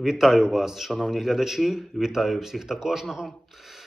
Вітаю вас, шановні глядачі, вітаю всіх та кожного.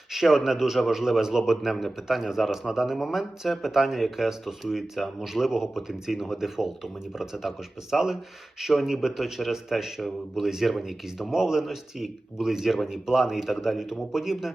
Ще одне дуже важливе злободневне питання зараз на даний момент це питання, яке стосується можливого потенційного дефолту. Мені про це також писали, що нібито через те, що були зірвані якісь домовленості, були зірвані плани і так далі, і тому подібне.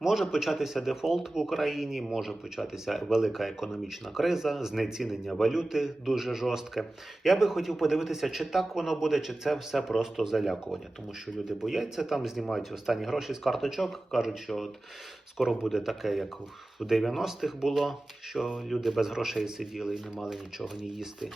Може початися дефолт в Україні, може початися велика економічна криза, знецінення валюти дуже жорстке. Я би хотів подивитися, чи так воно буде, чи це все просто залякування, тому що люди бояться там, знімають останні гроші з карточок, кажуть, що от скоро буде таке, як в 90-х було, що люди без грошей сиділи і не мали нічого ні їсти,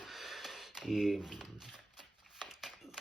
і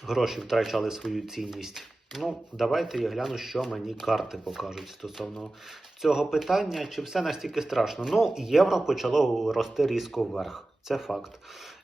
гроші втрачали свою цінність. Ну, давайте я гляну, що мені карти покажуть стосовно цього питання. Чи все настільки страшно? Ну, євро почало рости різко вверх. Це факт.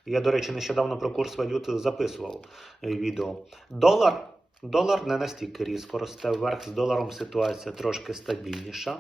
Я, до речі, нещодавно про курс валют записував е, відео. Долар. Долар не настільки різко росте вверх. З доларом ситуація трошки стабільніша.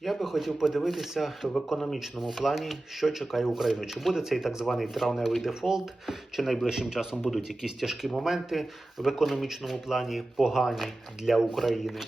Я би хотів подивитися в економічному плані, що чекає Україну. Чи буде цей так званий травневий дефолт, чи найближчим часом будуть якісь тяжкі моменти в економічному плані погані для України.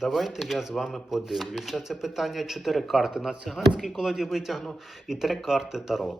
Давайте я з вами подивлюся. Це питання. Чотири карти на циганській колоді витягну і три карти Таро.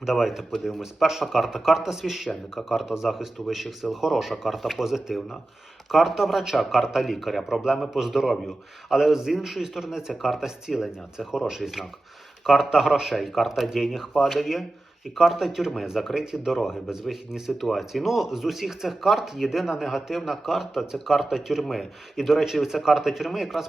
Давайте подивимось. Перша карта карта священника, карта захисту вищих сил. Хороша карта позитивна. Карта врача, карта лікаря, проблеми по здоров'ю. Але з іншої сторони, це карта зцілення, це хороший знак. Карта грошей, карта денег падає. І карта тюрми, закриті дороги, безвихідні ситуації. Ну, з усіх цих карт єдина негативна карта це карта тюрми. І, до речі, ця карта тюрми якраз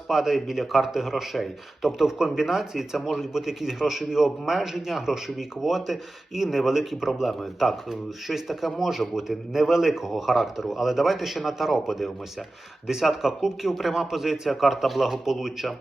падає біля карти грошей. Тобто в комбінації це можуть бути якісь грошові обмеження, грошові квоти і невеликі проблеми. Так, е, щось таке може бути невеликого характеру, але давайте ще на таро подивимося. Десятка кубків, пряма позиція, карта благополуччя,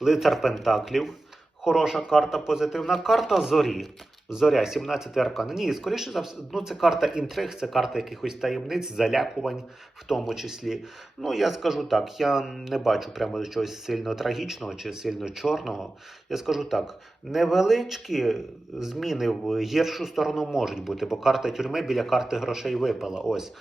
лицар Пентаклів. Хороша карта позитивна, карта зорі. Зоря, 17 аркан. Ні, скоріше за все, ну це карта інтриг, це карта якихось таємниць, залякувань в тому числі. Ну, я скажу так, я не бачу прямо чогось сильно трагічного чи сильно чорного. Я скажу так: невеличкі зміни в гіршу сторону можуть бути, бо карта тюрми біля карти грошей випала. Ось.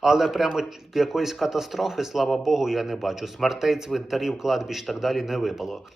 Але прямо якоїсь катастрофи, слава Богу, я не бачу. Смертей, цвинтарів, кладбищ і так далі не випало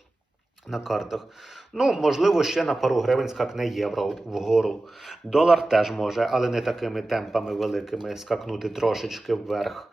на картах. Ну, можливо, ще на пару гривень скакне євро вгору. Долар теж може, але не такими темпами великими скакнути трошечки вверх.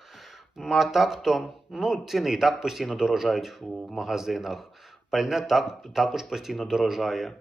А так то, ну, ціни і так постійно дорожають в магазинах. Пальне так, також постійно дорожає.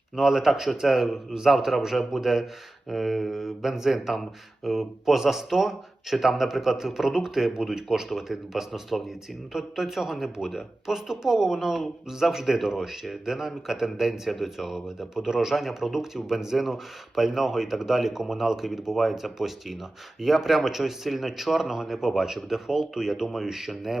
Ну, але так, що це завтра вже буде е, бензин там е, поза 100, чи там, наприклад, продукти будуть коштувати баснословні ціни, то, то цього не буде. Поступово воно завжди дорожче. Динаміка, тенденція до цього веде. Подорожання продуктів, бензину, пального і так далі, комуналки відбувається постійно. Я прямо чогось сильно чорного не побачив. Дефолту, я думаю, що не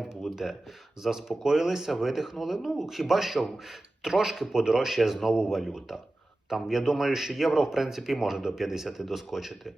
буде. Заспокоїлися, видихнули. Ну, хіба що трошки подорожчає знову валюта. Там, я думаю, що євро, в принципі, може до 50 доскочити.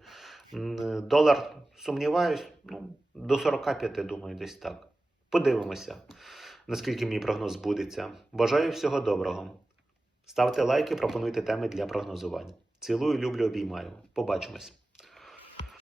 Долар, сумніваюсь, ну, до 45, думаю, десь так. Подивимося, наскільки мій прогноз збудеться. Бажаю всього доброго. Ставте лайки, пропонуйте теми для прогнозування. Цілую, люблю, обіймаю. Побачимось.